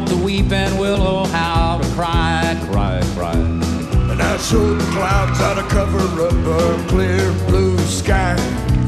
taught to weep willow how to cry, cry, cry. And I showed the clouds how to cover up a clear blue sky.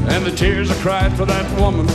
And the tears I cried for that woman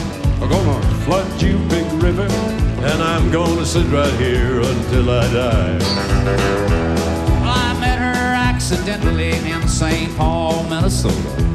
are gonna flood you, big river. And I'm gonna sit right here until I die. Well, I met her accidentally in St. Paul, Minnesota.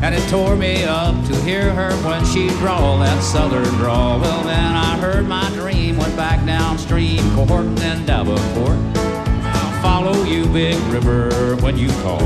And it tore me up to hear her when she drawled that southern drawl. Well, courting in Davenport. I'll follow you, big river, when you call.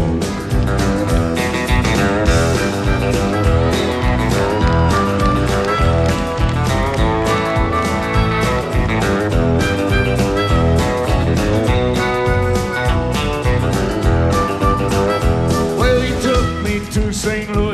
Well, he took me to St. Louis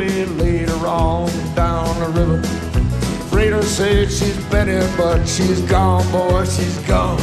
said she's been here, but she's gone, boy, she's gone.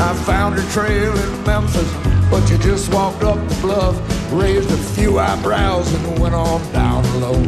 I found her trail in Memphis, but she just walked up the bluff, raised a few eyebrows, and went on down low.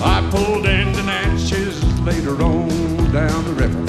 I pulled into Natchez later on down the river.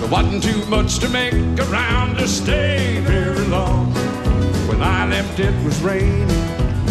There wasn't too much to make around to stay very long. When I left, it was raining,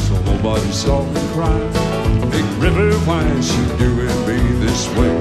so nobody saw me cry. Big river, why she doing me this way?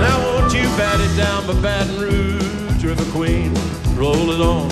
Now won't you Baton Rouge, River Queen? Roll it on.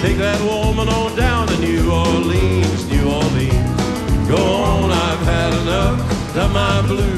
Take that woman on down to New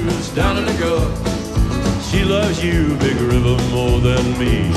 blues down in the gut. She loves you, Big River, more than me.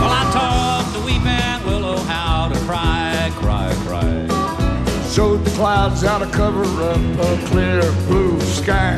Well, I taught the weeping willow how to cry, cry, cry. Showed the clouds out of cover up a clear blue sky.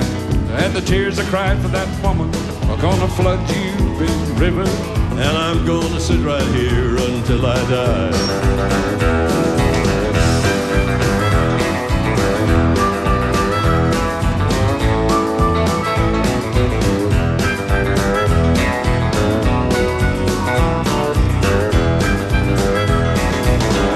And the tears I cried for that woman are gonna flood you, big river. And I'm gonna sit right here until I die.